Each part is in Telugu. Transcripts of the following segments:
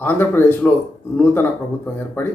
ఆంధ్రప్రదేశ్లో నూతన ప్రభుత్వం ఏర్పడి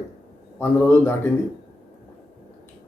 వంద రోజులు దాటింది.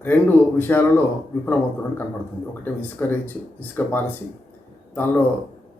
రెండు విషయాలలో విఫలమవుతున్నట్టు కనపడుతుంది ఒకటి ఇసుక రీచ్ ఇసుక పాలసీ దానిలో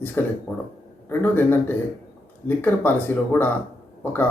ఇసుక లేకపోవడం. రెండవది ఏంటంటే లిక్కర్ పాలసీలో కూడా ఒక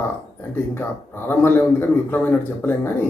అంటే ఇంకా ప్రారంభంలో ఉంది కానీ విఫలమైనట్టు చెప్పలేం కానీ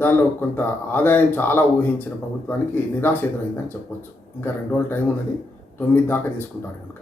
దానిలో కొంత ఆదాయం చాలా ఊహించిన ప్రభుత్వానికి నిరాశ ఎదురైందని చెప్పొచ్చు. ఇంకా రెండు రోజుల టైం ఉన్నది తొమ్మిది దాకా తీసుకుంటారు కనుక.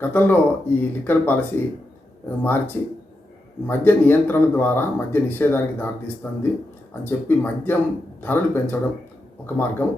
గతంలో ఈ లిక్కర్ పాలసీ మార్చి మద్య నియంత్రణ ద్వారా మద్య నిషేధానికి దారితీస్తుంది అని చెప్పి మద్యం ధరలు పెంచడం ఒక మార్గం.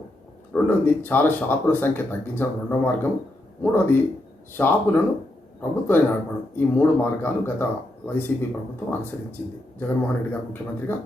రెండవది చాలా షాపుల సంఖ్య తగ్గించడం రెండో మార్గం. మూడవది షాపులను ప్రభుత్వాన్ని నడపడం. ఈ మూడు మార్గాలు గత వైసీపీ ప్రభుత్వం అనుసరించింది. జగన్మోహన్ రెడ్డి గారు ముఖ్యమంత్రిగా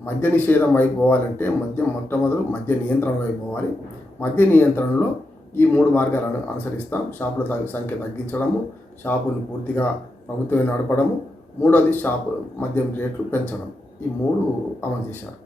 మద్య నిషేధం వైపు పోవాలంటే మద్యం మొట్టమొదలు మద్య నియంత్రణ వైపు పోవాలి. మద్య నియంత్రణలో ఈ మూడు మార్గాలను అనుసరిస్తాం. షాపుల సంఖ్య తగ్గించడము షాపులు పూర్తిగా ప్రభుత్వం నడపడము మూడోది షాపు మద్యం రేట్లు పెంచడం. ఈ మూడు అమలు చేశారు.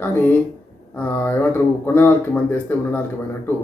కానీ ఏమంటారు కొన్ననాళ్ళకి మంది వేస్తే ఉన్ననాళ్ళకి పోయినట్టు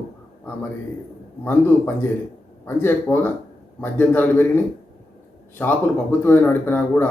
మరి మందు పనిచేయలేదు. పనిచేయకపోగా మద్యం ధరలు పెరిగినాయి. షాపులు ప్రభుత్వమే నడిపినా కూడా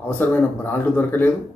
అవసరమైన బ్రాండ్లు దొరకలేదు.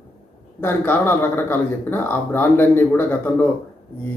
దానికి కారణాలు రకరకాలు చెప్పినా ఆ బ్రాండ్లన్నీ కూడా గతంలో ఈ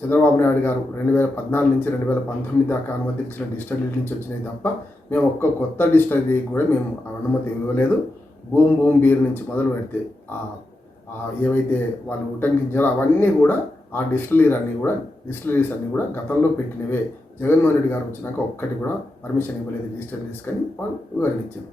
చంద్రబాబు నాయుడు గారు రెండు వేల పద్నాలుగు నుంచి రెండు వేల పంతొమ్మిది దాకా అనుమతించిన డిస్టరీ నుంచి వచ్చినాయి తప్ప మేము ఒక్క కొత్త డిస్టరీ కూడా మేము అనుమతి ఇవ్వలేదు. భూమి భూమి బీర్ నుంచి మొదలు పెడితే ఏవైతే వాళ్ళు ఉటంకించారో అవన్నీ కూడా ఆ డిస్టిలరీస్ అన్నీ కూడా డిస్టిలరీస్ అన్నీ కూడా గతంలో పెట్టినవే. జగన్మోహన్ రెడ్డి గారు వచ్చినాక ఒక్కటి కూడా పర్మిషన్ ఇవ్వలేదు డిస్టిలరీస్ కానీ వాళ్ళు వివరించారు.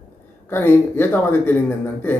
కానీ ఏ తర్వాత తేలింది ఏంటంటే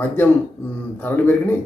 మద్యం ధరలు పెరిగినాయి.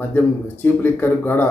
మద్యం చీప్ లిక్కర్ కూడా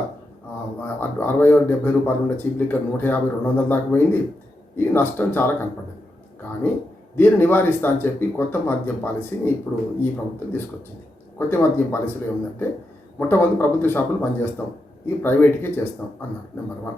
అరవై డెబ్బై రూపాయలు ఉన్న చీప్ లిక్కర్ నూట యాభై రెండు వందల దాకా పోయింది. ఈ నష్టం చాలా కనపడ్డది. కానీ దీన్ని నివారిస్తా అని చెప్పి కొత్త మద్యం పాలసీని ఇప్పుడు ఈ ప్రభుత్వం తీసుకొచ్చింది. కొత్త మద్యం పాలసీలో ఏముందంటే మొట్టమొదటి ప్రభుత్వ షాపులు బంద్ చేస్తాం. ఈ ప్రైవేట్కే చేస్తాం అన్నారు నెంబర్ వన్.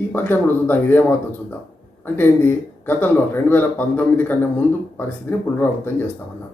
ఈ పద్యం కూడా చూద్దాం ఇదేమవుతుందో చూద్దాం. అంటే ఏంది? గతంలో రెండు వేల పంతొమ్మిది కన్నా ముందు పరిస్థితిని పునరావృతం చేస్తామన్నారు.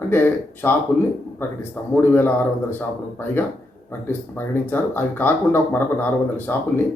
అంటే షాపుల్ని ప్రకటిస్తాం. మూడు వేల ఆరు వందల షాపులకు పైగా ప్రకటి ప్రకటించారు. అవి కాకుండా మరొక నాలుగు వందల షాపుల్ని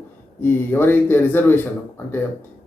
ఈ ఎవరైతే రిజర్వేషన్లకు అంటే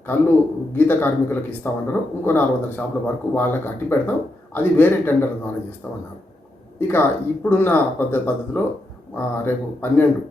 కళ్ళు గీత కార్మికులకు ఇస్తామన్నారో ఇంకో నాలుగు వందల షాపుల వరకు వాళ్ళకి అట్టి పెడతాం. అది వేరే టెండర్ల ద్వారా చేస్తామన్నారు. ఇక ఇప్పుడున్న పద్ధ పద్ధతిలో రేపు పన్నెండు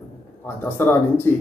దసరా నుంచి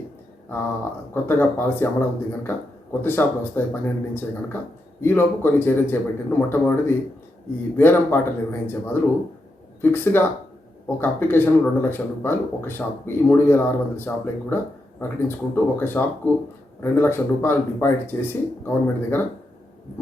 కొత్తగా పాలసీ అమలవుతుంది కనుక కొత్త షాపులు వస్తాయి పన్నెండు నుంచే కనుక ఈలోపు కొన్ని చర్యలు చేపట్టిండ్రు. మొట్టమొదటిది ఈ వేలం పాటలు నిర్వహించే బదులు ఫిక్స్గా ఒక అప్లికేషన్ రెండు లక్షల రూపాయలు ఒక షాప్కి ఈ మూడు వేల ఆరు వందల షాపులకు కూడా ప్రకటించుకుంటూ ఒక షాప్కు రెండు లక్షల రూపాయలు డిపాజిట్ చేసి గవర్నమెంట్ దగ్గర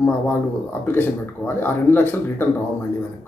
మా వాళ్ళు అప్లికేషన్ పెట్టుకోవాలి. ఆ రెండు లక్షలు రిటర్న్ రావమండి మళ్ళీ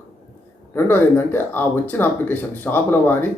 రెండోది ఏంటంటే ఆ వచ్చిన అప్లికేషన్ షాపుల వారి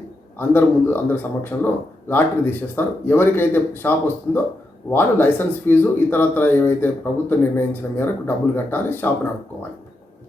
అందరి ముందు అందరి సమక్షంలో లాటరీ తీసేస్తారు. ఎవరికైతే షాప్ వస్తుందో వాళ్ళు లైసెన్స్ ఫీజు ఇతరత్ర ఏవైతే ప్రభుత్వం నిర్ణయించిన మేరకు డబ్బులు కట్టాలి షాప్ నడుపుకోవాలి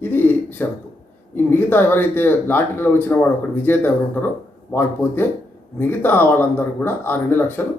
ఇది షరతు. ఈ మిగతా ఎవరైతే లాటరీలో వచ్చిన వాడు ఒకటి విజేత ఎవరు ఉంటారో వాళ్ళు పోతే మిగతా వాళ్ళందరూ కూడా ఆ రెండు లక్షలు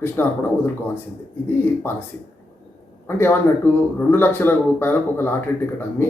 కృష్ణార్పణ వదులుకోవాల్సిందే. ఇది పాలసీ. అంటే ఏమన్నట్టు రెండు లక్షల రూపాయలకు ఒక లాటరీ టికెట్ అమ్మి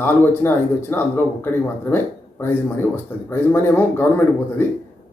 నాలుగు వచ్చినా ఐదు వచ్చినా అందులో ఒక్కడికి మాత్రమే ప్రైజ్ మనీ వస్తుంది. ప్రైజ్ మనీ ఏమో గవర్నమెంట్ పోతుంది.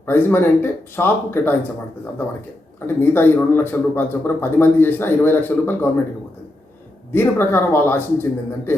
ప్రైజ్ మనీ అంటే షాపు కేటాయించబడుతుంది అంతవరకే. అంటే మిగతా ఈ రెండు లక్షల రూపాయల చొప్పున పది మంది చేసినా ఇరవై లక్షల రూపాయలు గవర్నమెంట్కి పోతుంది. దీని ప్రకారం వాళ్ళు ఆశించింది ఏంటంటే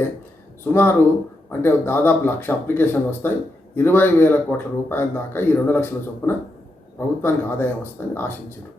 సుమారు అంటే దాదాపు లక్ష అప్లికేషన్లు వస్తాయి. ఇరవై వేల కోట్ల రూపాయల దాకా ఈ రెండు లక్షల చొప్పున ప్రభుత్వానికి ఆదాయం వస్తుందని ఆశించారు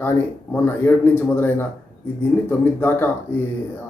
కానీ మొన్న ఏడు నుంచి మొదలైన ఈ దీన్ని తొమ్మిది దాకా ఈ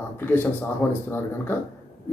అప్లికేషన్స్ ఆహ్వానిస్తున్నారు కనుక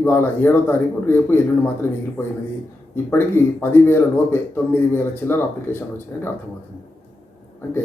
ఇవాళ ఏడో తారీఖు రేపు ఎల్లుండి మాత్రమే మిగిలిపోయినది. ఇప్పటికీ పదివేల లోపే తొమ్మిది వేల చిల్లర అప్లికేషన్లు వచ్చినాయంటే అర్థమవుతుంది. అంటే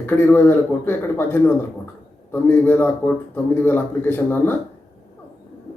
ఎక్కడ ఇరవై వేల కోట్లు ఎక్కడ పద్దెనిమిది వందల కోట్లు. తొమ్మిది వేల కోట్లు తొమ్మిది వేల అప్లికేషన్లన్నా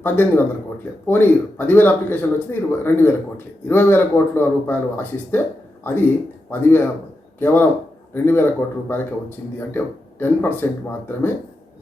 పద్దెనిమిది వందల కోట్లే. పోనీ పదివేల అప్లికేషన్లు వచ్చింది ఇరవై రెండు వేల కోట్లే. ఇరవై వేల కోట్ల రూపాయలు ఆశిస్తే అది పదివేల కేవలం రెండు వేల కోట్ల రూపాయలకే వచ్చింది అంటే టెన్ పర్సెంట్ మాత్రమే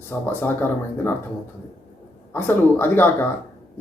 సప సాకారమైందని అర్థమవుతుంది. అసలు అది కాక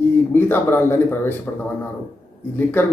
ఈ మిగతా బ్రాండ్లన్నీ ప్రవేశపెడదామన్నారు. ఈ లిక్కర్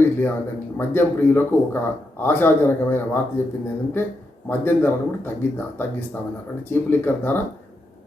మద్యం ప్రియులకు ఒక ఆశాజనకమైన వార్త చెప్పింది ఏంటంటే మద్యం ధరలు కూడా తగ్గిద్దాం తగ్గిస్తామన్నారు. అంటే చీప్ లిక్కర్ ధర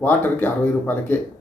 వాటర్కి అరవై రూపాయలకే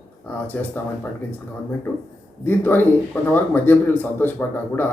చేస్తామని ప్రకటించింది గవర్నమెంట్. దీంతో కొంతవరకు మద్యప్రియులు సంతోషపడ్డా కూడా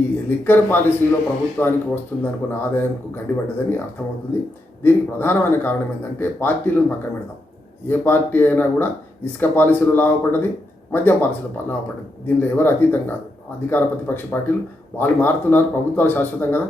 ఈ లిక్కర్ పాలసీలో ప్రభుత్వానికి వస్తుందనుకున్న ఆదాయంకు గండిపడ్డదని అర్థమవుతుంది. దీనికి ప్రధానమైన కారణం ఏంటంటే పార్టీలను పక్కన పెడదాం. ఏ పార్టీ అయినా కూడా ఇసుక పాలసీలో లాభపడ్డది మద్యం పాలసీలో లాభపడ్డది. దీనిలో ఎవరు అతీతం కాదు. అధికార ప్రతిపక్ష పార్టీలు వాళ్ళు మారుతున్నారు ప్రభుత్వాలు శాశ్వతం కదా.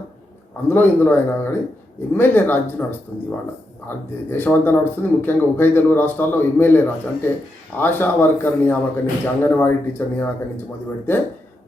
అందులో ఇందులో అయినా కానీ ఎమ్మెల్యే రాజ్యం నడుస్తుంది ఇవాళ. ఆ దేశమంతా నడుస్తుంది. ముఖ్యంగా ఉభయ తెలుగు రాష్ట్రాల్లో ఎమ్మెల్యే రాజు అంటే ఆశా వర్కర్ నియామకం నుంచి అంగన్వాడీ టీచర్ నియామకం నుంచి మొదలు పెడితే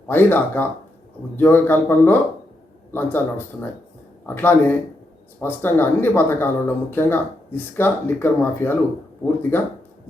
పైదాకా ఉద్యోగ కల్పనలో లంచాలు నడుస్తున్నాయి. అట్లానే స్పష్టంగా అన్ని పథకాలలో ముఖ్యంగా ఇసుక లిక్కర్ మాఫియాలు పూర్తిగా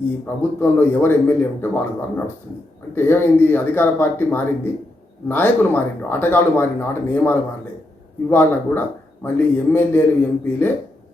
ఈ ప్రభుత్వంలో ఎవరు ఎమ్మెల్యే ఉంటే వాళ్ళ ద్వారా నడుస్తుంది. అంటే ఏమైంది? అధికార పార్టీ మారింది. నాయకులు మారిండు ఆటగాళ్ళు మారిండు ఆట నియమాలు మారలేదు. ఇవాళ కూడా మళ్ళీ ఎమ్మెల్యేలు ఎంపీలే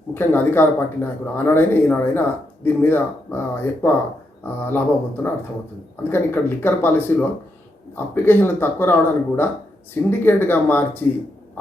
ముఖ్యంగా అధికార పార్టీ నాయకులు ఆనాడైనా ఈనాడైనా దీని మీద ఎక్కువ లాభం పొందుతున్న అర్థమవుతుంది. అందుకని ఇక్కడ లిక్కర్ పాలసీలో అప్లికేషన్లు తక్కువ రావడానికి కూడా సిండికేట్గా మార్చి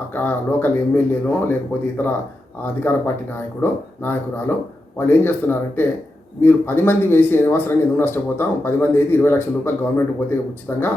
అక్కడ లోకల్ ఎమ్మెల్యేనో లేకపోతే ఇతర అధికార పార్టీ నాయకుడో నాయకురాలు వాళ్ళు ఏం చేస్తున్నారంటే మీరు పది మంది వేసి అనవసరంగా ఎందుకు నష్టపోతాం? పది మంది అయితే ఇరవై లక్షల రూపాయలు గవర్నమెంట్ పోతే ఉచితంగా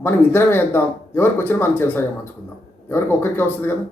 మనం ఇద్దరం వేద్దాం. ఎవరికి వచ్చినా మనం చేసాగా మంచుకుందాం ఎవరికి ఒక్కరికే వస్తుంది కదా?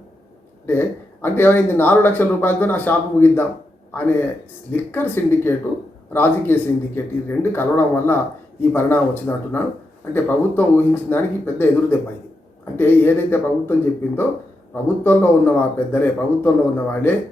అంటే అంటే ఏమైంది? నాలుగు లక్షల రూపాయలతో నా షాపు ముగిద్దాం అనే స్లిక్కర్ సిండికేటు రాజకీయ సిండికేట్ ఈ రెండు కలవడం వల్ల ఈ పరిణామం వచ్చింది అంటున్నాను అంటే ప్రభుత్వం ఊహించిన దానికి పెద్ద ఎదురు దెబ్బ ఇది. అంటే ఏదైతే ప్రభుత్వం చెప్పిందో ప్రభుత్వంలో ఉన్న వా పెద్దలే ప్రభుత్వంలో ఉన్న వాళ్ళే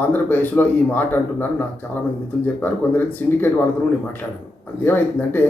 ఆంధ్రప్రదేశ్లో ఈ మాట అంటున్నారు. నాకు చాలామంది మిత్రులు చెప్పారు. కొందరైతే సిండికేట్ వాళ్ళతో నేను మాట్లాడాను. అది ఏమవుతుందంటే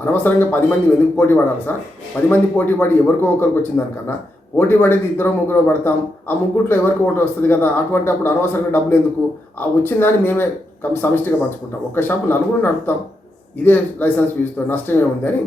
అనవసరంగా పది మంది ఎందుకు పోటీ పడాలి సార్? పది మంది పోటీ పడి ఎవరికో ఒకరికి వచ్చిన దానికన్నా పోటీ పడేది ఇద్దరు ముగ్గురు పడతాం. ఆ ముగ్గుట్లో ఎవరికి ఓటు వస్తుంది కదా? అటువంటి అప్పుడు అనవసరంగా డబ్బులు ఎందుకు? ఆ వచ్చిన దాన్ని మేమే సమిష్టిగా పంచుకుంటాం. ఒక్క షాపు నలుగురు నడుపుతాం. ఇదే లైసెన్స్ ఫీజుతో నష్టమే ఉందని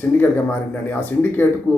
సిండికేట్గా మారిందండి. ఆ సిండికేట్కు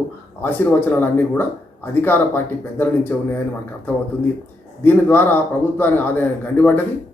ఆశీర్వచనాలు అన్నీ కూడా అధికార పార్టీ పెద్దల నుంచే ఉన్నాయని మనకు అర్థమవుతుంది. దీని ద్వారా ప్రభుత్వానికి ఆదాయం గండిపడ్డది.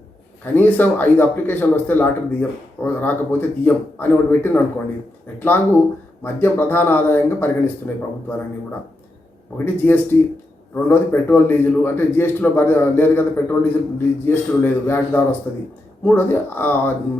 కనీసం ఐదు అప్లికేషన్లు వస్తే లాటరీ తీయం రాకపోతే తీయం అని ఒకటి పెట్టింది అనుకోండి ఎట్లాగూ మద్యం ప్రధాన ఆదాయంగా పరిగణిస్తున్నాయి ప్రభుత్వాలన్నీ కూడా. ఒకటి జిఎస్టీ రెండోది పెట్రోల్ డీజిల్. అంటే జిఎస్టీలో లేదు కదా పెట్రోల్ డీజిల్ జిఎస్టీలో లేదు వ్యాట్ ద్వారా వస్తుంది. మూడోది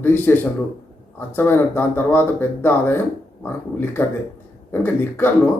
రిజిస్ట్రేషన్లు. అచ్చమైన దాని తర్వాత పెద్ద ఆదాయం మనకు లిక్కర్దే. కనుక లిక్కర్లో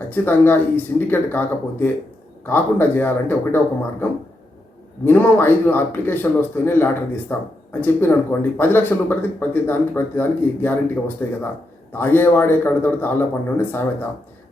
ఖచ్చితంగా ఈ సిండికేట్ కాకపోతే కాకుండా చేయాలంటే ఒకటే ఒక మార్గం. మినిమం ఐదు అప్లికేషన్లు వస్తేనే లాటర్ తీస్తాం. అని చెప్పిన అనుకోండి పది లక్షల రూపాయలకి ప్రతి దానికి ప్రతి దానికి గ్యారంటీగా వస్తాయి కదా. తాగేవాడే కడతాడు తాళ్ళ పండు సామెత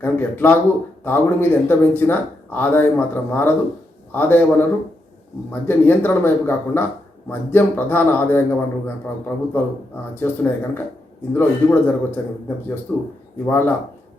కనుక ఎట్లాగూ తాగుడు మీద ఎంత పెంచినా ఆదాయం మాత్రం మారదు. ఆదాయ వనరు మద్య నియంత్రణ వైపు కాకుండా మద్యం ప్రధాన ఆదాయంగా వనరుగా ప్రభుత్వాలు చేస్తున్నాయి కనుక ఇందులో ఇది కూడా జరగవచ్చని విజ్ఞప్తి చేస్తూ ఇవాళ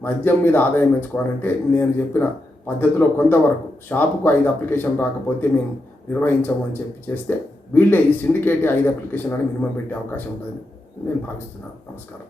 మద్యం మీద ఆదాయం పెంచుకోవాలంటే నేను చెప్పిన పద్ధతిలో కొంతవరకు షాపుకు ఐదు అప్లికేషన్ రాకపోతే మేము నిర్వహించము అని చెప్పి చేస్తే వీళ్ళే ఈ సిండికేట్ ఐదు అప్లికేషన్ అని మినిమం పెట్టే అవకాశం ఉంటుందని నేను భావిస్తున్నాను. నమస్కారం.